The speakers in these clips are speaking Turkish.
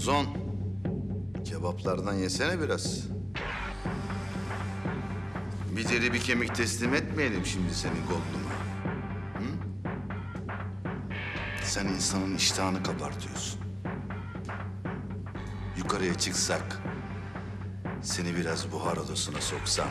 Amazon. Kebaplardan yesene biraz. Bir deri bir kemik teslim etmeyelim şimdi senin Goldum'a. Hı? Sen insanın iştahını kabartıyorsun. Yukarıya çıksak, seni biraz buhar odasına soksam,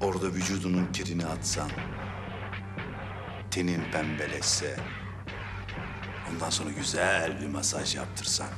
orada vücudunun kirini atsan, tenin pembeleşse, ondan sonra güzel bir masaj yaptırsan.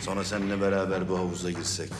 Sonra seninle beraber bu havuza girsek.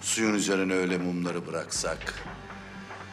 Suyun üzerine öyle mumları bıraksak.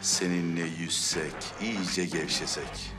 Seninle yüzsek, iyice gevşesek.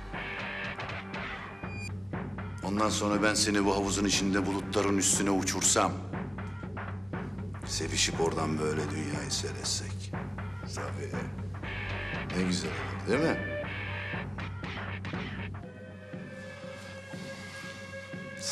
Ondan sonra ben seni bu havuzun içinde bulutların üstüne uçursam. Sevişip oradan böyle dünyayı seyretsek. Tabii. Ne güzel olur değil mi?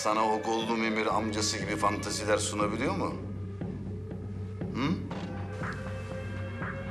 Sana o Gollum Emir amcası gibi fantaziler sunabiliyor mu? Hı?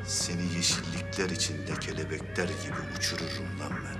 Seni yeşillikler içinde kelebekler gibi uçururum lan ben.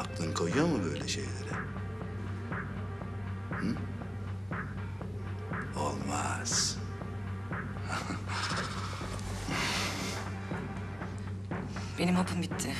Aklın koyuyor mu böyle şeylere? Hı? Olmaz. Benim hapım bitti.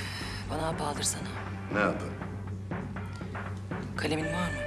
Bana hap aldırsana. Ne yapın? Kalemin var mı?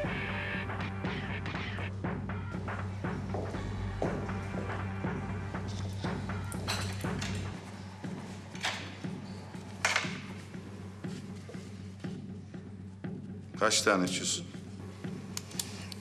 Kaç tane içiyorsun?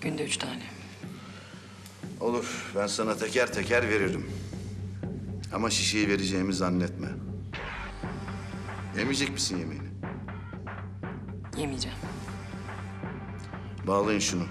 Günde üç tane. Olur. Ben sana teker teker veririm. Ama şişeyi vereceğimi zannetme. Yemeyecek misin yemeğini? Yemeyeceğim. Bağlayın şunu.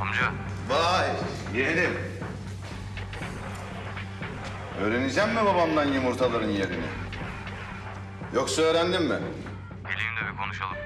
Amca, Vay yeğenim. Öğreneceğim mi babamdan yumurtaların yerini? Yoksa öğrendin mi? geleyim de bir konuşalım.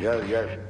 Gel gel.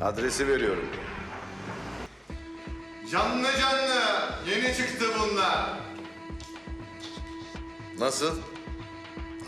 Adresi veriyorum. Canlı canlı. Yeni çıktı bunlar. Nasıl?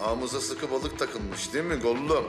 Ağımıza sıkı balık takılmış değil mi Gollum?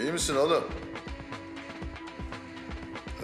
İyi misin oğlum?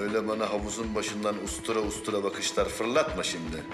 Öyle bana havuzun başından ustura ustura bakışlar fırlatma şimdi.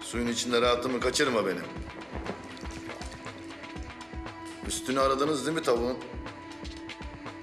Suyun içinde rahatımı kaçırma benim. Üstünü aradınız değil mi tavuğun?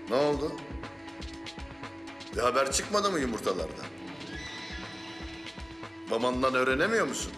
Ne oldu? Bir haber çıkmadı mı yumurtalardan? Babandan öğrenemiyor musun?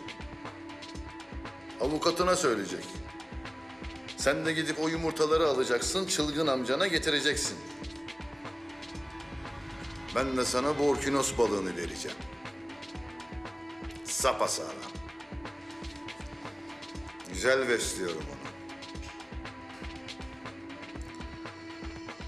Avukatına söyleyecek. Sen de gidip o yumurtaları alacaksın, çılgın amcana getireceksin. Ben de sana bu orkinos balığını vereceğim. Sapasağlam. Güzel besliyorum onu.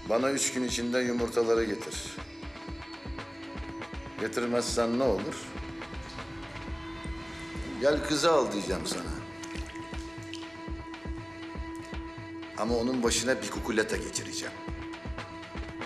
Bana üç gün içinde yumurtaları getir. Getirmezsen ne olur? Gel kızı al diyeceğim sana. Ama onun başına bir kukuleta geçireceğim.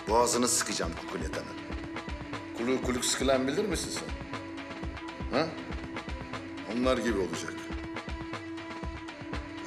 Boğazını sıkacağım kukuletanın. Kulu kuluk sıkılan bilir misin sen? Ha? Onlar gibi olacak.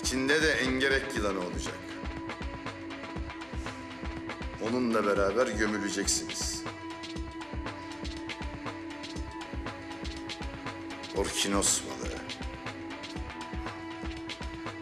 İçinde de engerek yılanı olacak. Onunla beraber gömüleceksiniz. Orkinos balığı.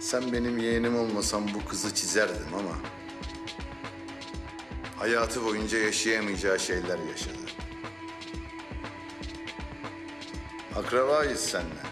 Sen benim yeğenim olmasan bu kızı çizerdim ama... ...hayatı boyunca yaşayamayacağı şeyler yaşadı. Akrabayız seninle.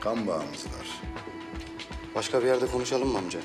Kan bağımız var. Başka bir yerde konuşalım mı amca?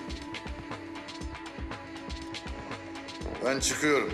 Ben çıkıyorum.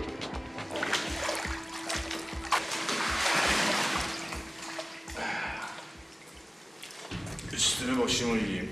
Üstümü başımı yiyeyim.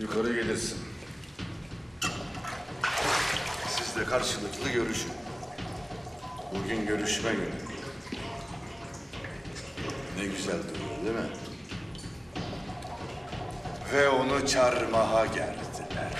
Yukarı gelirsin. Siz de karşılıklı görüşün. Bugün görüşme günü. Güzel duruyor değil mi? Ve onu çarmıha gerdiler.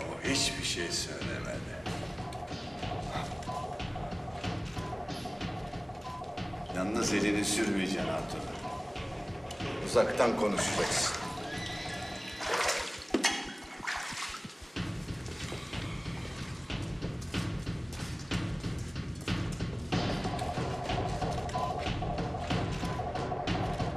O hiçbir şey söylemedi. Yalnız elini sürmeyeceksin hatunu. Uzaktan konuşacaksın.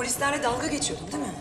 Polislerle dalga geçiyordun değil mi?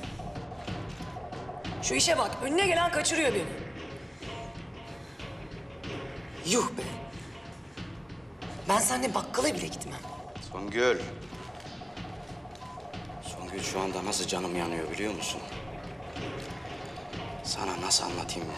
Şu işe bak, önüne gelen kaçırıyor beni. Yuh be. Ben seninle bakkala bile gitmem. Songül. Songül şu anda nasıl canım yanıyor biliyor musun? Sana nasıl anlatayım?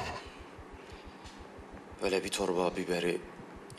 Böyle bir torba biberi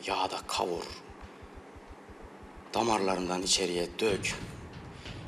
yağda kavur. Damarlarından içeriye dök.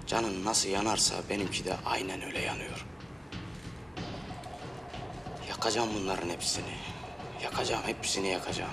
Canın nasıl yanarsa benimki de aynen öyle yanıyor. Yakacağım bunların hepsini. Yakacağım, hepsini yakacağım.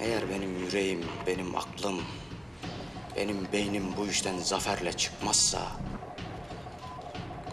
Eğer benim yüreğim, benim aklım, benim beynim bu işten zaferle çıkmazsa...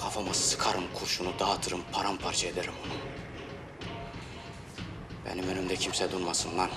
...kafama sıkarım kurşunu, dağıtırım, paramparça ederim onu. Benim önümde kimse durmasın lan.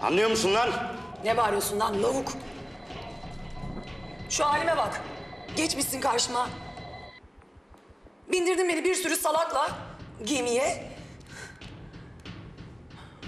Anlıyor musun lan? Ne bağırıyorsun lan lavuk? Şu halime bak. Geçmişsin karşıma. Bindirdin beni bir sürü salakla gemiye.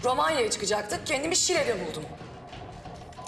Romanya'ya çıkacaktık. Kendimi Şile'de buldum.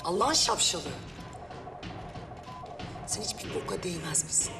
Allah'ın şapşalı. Sen hiçbir boka değmez misin?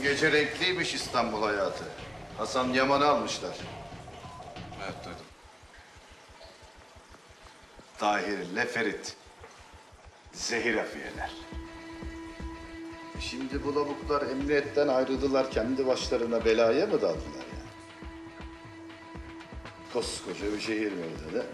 Dün gece renkliymiş İstanbul hayatı. Hasan Yaman'ı almışlar. Evet duydum. Tahir ile Ferit. Zehir afiyeler. Şimdi bu lavuklar emniyetten ayrıldılar. Kendi başlarına belaya mı daldılar ya? Koskoca bir şehir meydanı.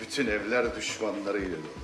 Bütün evler düşmanlarıyla dolu.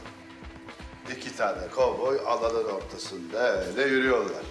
Tane kovboy alanın ortasında öyle yürüyorlar.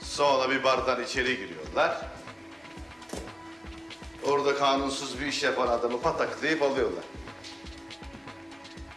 Sonra bir bardan içeri giriyorlar. Orada kanunsuz bir iş yapan adamı pataklayıp alıyorlar.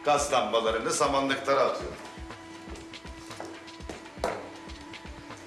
Gaz lambalarını samanlıklara atıyorlar.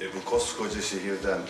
E bu koskoca şehirden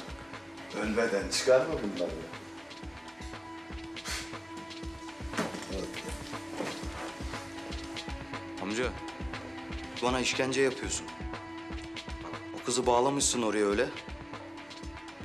ölmeden çıkar mı bunlar ya? Amca, bana işkence yapıyorsun. O kızı bağlamışsın oraya öyle.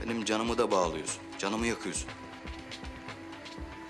Benim canımı da bağlıyorsun. Canımı yakıyorsun.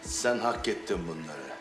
Sen hak ettin bunları.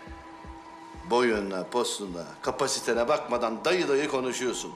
Boyuna, posuna, kapasitene bakmadan dayı dayı konuşuyorsun.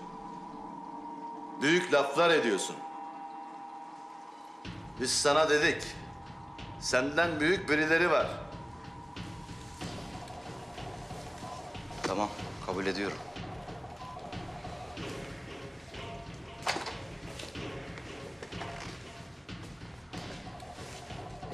Büyük laflar ediyorsun. Biz sana dedik. Senden büyük birileri var. Tamam, kabul ediyorum.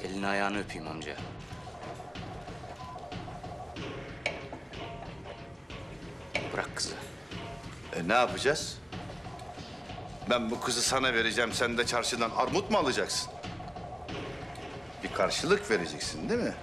Elini ayağını öpeyim amca. Bırak kızı. E ne yapacağız? Ben bu kızı sana vereceğim. Sen de çarşıdan armut mu alacaksın? Bir karşılık vereceksin değil mi?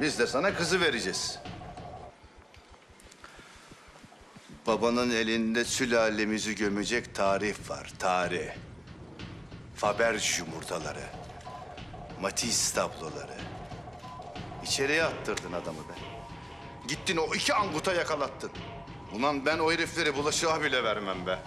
Biz de sana kızı vereceğiz. Babanın elinde sülalemizi gömecek tarih var, tarih. Faber yumurtaları, Matisse tabloları. İçeriye attırdın adamı be. Gittin o iki anguta yakalattın. Ulan ben o herifleri bulaşığa bile vermem be.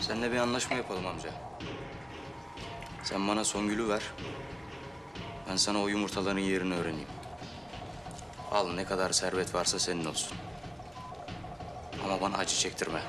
Seninle bir anlaşma yapalım amca. Sen bana Songül'ü ver. Ben sana o yumurtaların yerini öğreneyim. Al ne kadar servet varsa senin olsun. Ama bana acı çektirme.